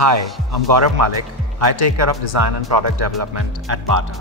Hi, I'm Gaurav Malik. I take care of design and product development at Bata.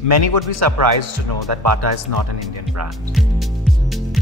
Many would be surprised to know that Bata is not an Indian brand.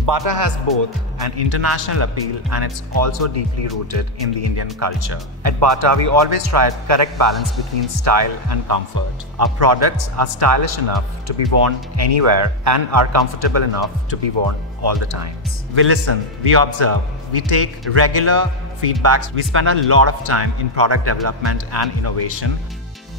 Bata has both an international appeal and it's also deeply rooted in the Indian culture. At Bata, we always try a correct balance between style and comfort. Our products are stylish enough to be worn anywhere and are comfortable enough to be worn all the times. We listen, we observe, we take regular feedbacks. We spend a lot of time in product development and innovation.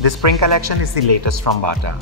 The spring collection is the latest from Bata.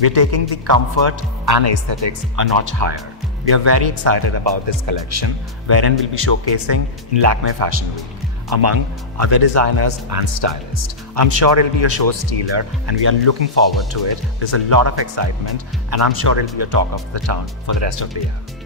We're taking the comfort and aesthetics a notch higher. We are very excited about this collection, wherein we'll be showcasing in Lakme Fashion Week, among other designers and stylists. I'm sure it'll be a show stealer and we are looking forward to it. There's a lot of excitement and I'm sure it'll be a talk of the town for the rest of the year.